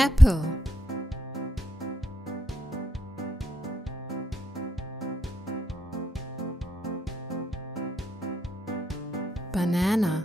apple. Banana.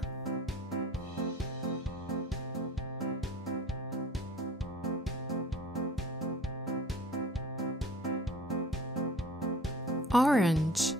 Orange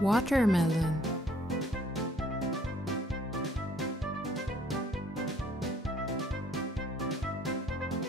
watermelon.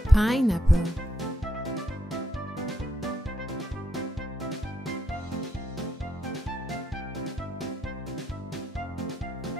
Pineapple.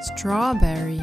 Strawberry.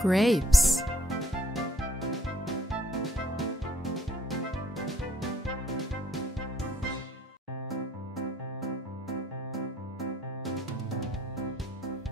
Grapes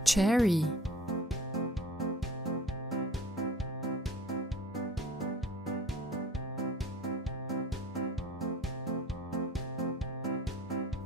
cherry.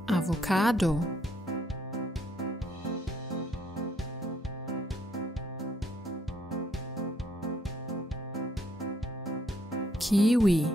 Avocado. Kiwi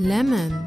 lemon.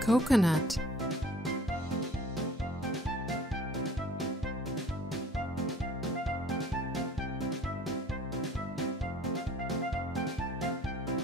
Coconut.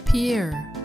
Pear